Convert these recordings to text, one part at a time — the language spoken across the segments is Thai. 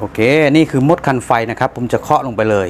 โอเค นี่คือมดคันไฟนะครับ ผมจะเคาะลงไปเลย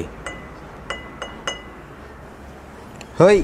เฮ้ย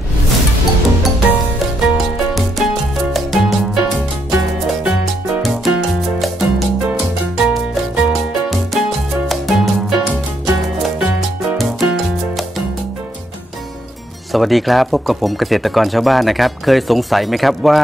สวัสดีครับ พบกับผมเกษตรกรชาวบ้านนะครับ เคยสงสัยไหมครับว่า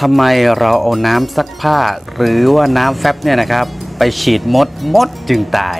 ทำไมเราเอาน้ำซักผ้า หรือว่าน้ำแฟบเนี่ยนะครับ ไปฉีดมดมดจึงตาย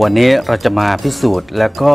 วันนี้เราจะมาพิสูจน์ แล้วก็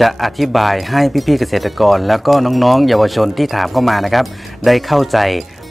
จะอธิบายให้พี่ๆเกษตรกร แล้วก็น้องๆ เยาวชนที่ถามเข้ามานะครับ ได้เข้าใจ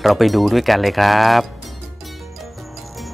เราไปดูด้วยกันเลยครับ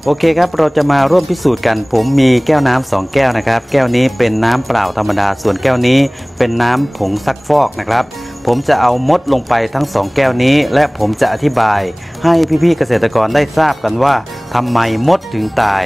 โอเคครับเราจะมาร่วมพิสูจน์กัน ผมมีแก้วน้ำสองแก้วนะครับ แก้วนี้เป็นน้ำเปล่าธรรมดา ส่วนแก้วนี้เป็นน้ำผงซักฟอกนะครับผมจะเอามดลงไปทั้งสองแก้วนี้ และผมจะอธิบายให้พี่ๆเกษตรกรได้ทราบกันว่าทำไมมดถึงตาย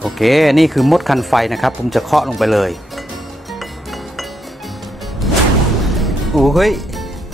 โอเค นี่คือมดคันไฟนะครับ ผมจะเคาะลงไปเลยโอ้เฮ้ย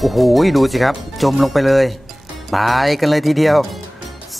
โอ้โหดูสิครับ จมลงไปเลยตายกันเลยทีเดียว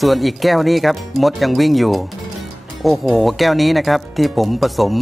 ส่วนอีกแก้วนี้ครับมดยังวิ่งอยู่ โอ้โห แก้วนี้นะครับที่ผมผสม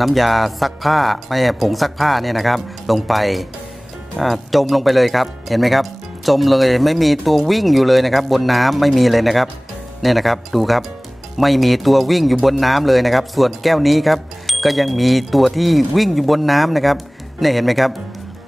น้ำยาซักผ้าไม่ผงซักผ้าเนี่ยนะครับ ลงไปจมลงไปเลยครับ เห็นไหมครับ จมเลยไม่มีตัววิ่งอยู่เลยนะครับ บนน้ำไม่มีเลยนะครับเนี่ยนะครับดูครับ ไม่มีตัววิ่งอยู่บนน้ำเลยนะครับ ส่วนแก้วนี้ครับก็ยังมีตัวที่วิ่งอยู่บนน้ำนะครับเนี่ยเห็นไหมครับ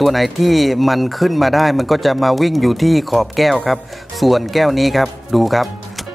ตัวไหนที่มันขึ้นมาได้มันก็จะมาวิ่งอยู่ที่ขอบแก้วครับ ส่วนแก้วนี้ครับดูครับ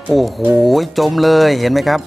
โอ้โหจมเลยเห็นไหมครับ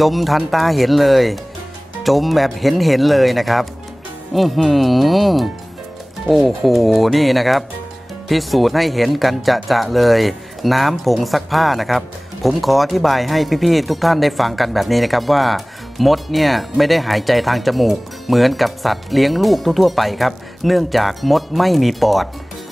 จมทันตาเห็นเลย จมแบบเห็นเห็นเลยนะครับอือหือโอ้โหนี่นะครับ พิสูจน์ให้เห็นกันจะจะเลย น้ำผงซักผ้านะครับ ผมขออธิบายให้พี่ๆทุกท่านได้ฟังกันแบบนี้นะครับว่ามดเนี่ยไม่ได้หายใจทางจมูก เหมือนกับสัตว์เลี้ยงลูกทั่วๆไปครับ เนื่องจากมดไม่มีปอด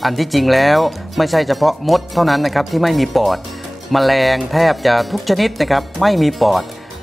อันที่จริงแล้วไม่ใช่เฉพาะมดเท่านั้นนะครับที่ไม่มีปอดแมลงแทบจะทุกชนิดนะครับไม่มีปอด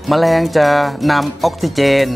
แมลงจะนำออกซิเจน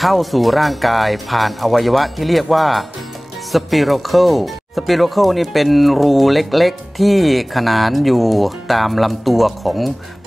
เข้าสู่ร่างกายผ่านอวัยวะที่เรียกว่า spiracle spiracle นี่เป็นรูเล็กๆ ที่ขนานอยู่ตามลำตัวของ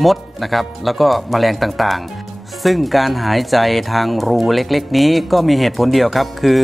มดนะครับแล้วก็แมลงต่างๆ ซึ่งการหายใจทางรูเล็กๆ นี้ก็มีเหตุผลเดียวครับ คือ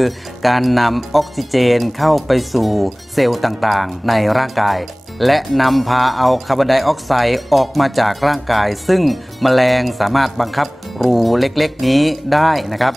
การนำออกซิเจนเข้าไปสู่เซลล์ต่างๆ ในร่างกาย และนำพาเอาคาร์บอนไดออกไซด์ออกมาจากร่างกาย ซึ่งแมลงสามารถบังคับรูเล็กๆ นี้ได้นะครับ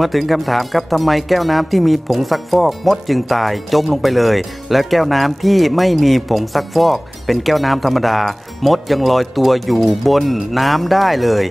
มาถึงคำถามครับทำไมแก้วน้ำที่มีผงซักฟอกมดจึงตายจมลงไปเลย และแก้วน้ำที่ไม่มีผงซักฟอก เป็นแก้วน้ำธรรมดา มดยังลอยตัวอยู่บนน้ำได้เลย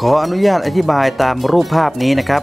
ขออนุญาตอธิบายตามรูปภาพนี้นะครับ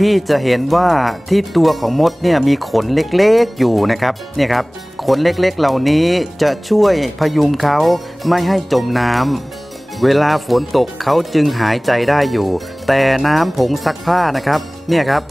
พี่ๆจะเห็นว่าที่ตัวของมดเนี่ยมีขนเล็กๆอยู่นะครับเนี่ยครับขนเล็กๆเหล่านี้จะช่วยพยุงเขาไม่ให้จมน้ำ เวลาฝนตกเขาจึงหายใจได้อยู่ แต่น้ำผงซักผ้านะครับเนี่ยครับ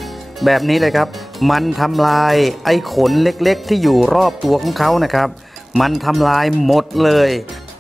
แบบนี้เลยครับ มันทำลายไอ้ขนเล็กๆ ที่อยู่รอบตัวของเขานะครับ มันทำลายหมดเลย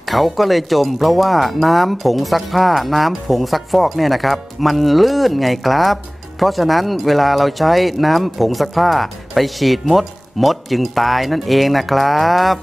เขาก็เลยจมเพราะว่าน้ำผงซักผ้า น้ำผงซักฟอกเนี่ยนะครับ มันลื่นไงครับ เพราะฉะนั้นเวลาเราใช้น้ำผงซักผ้า ไปฉีดมด มดจึงตายนั่นเองนะครับ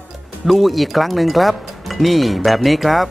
ดูอีกครั้งหนึ่งครับ นี่แบบนี้ครับ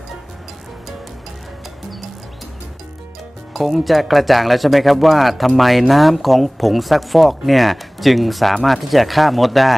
คงจะกระจ่างแล้วใช่ไหมครับว่าทำไมน้ำของผงซักฟอกเนี่ยจึงสามารถที่จะฆ่ามดได้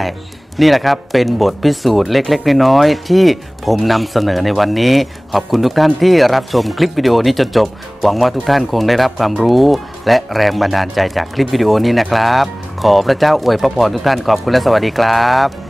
นี่แหละครับเป็นบทพิสูจน์เล็ก ๆ น้อยๆที่ผมนำเสนอในวันนี้ ขอบคุณทุกท่านที่รับชมคลิปวิดีโอนี้จนจบ หวังว่าทุกท่านคงได้รับความรู้ และแรงบันดาลใจจากคลิปวิดีโอนี้นะครับ ขอพระเจ้าอวยพระพรทุกท่านขอบคุณและสวัสดีครับ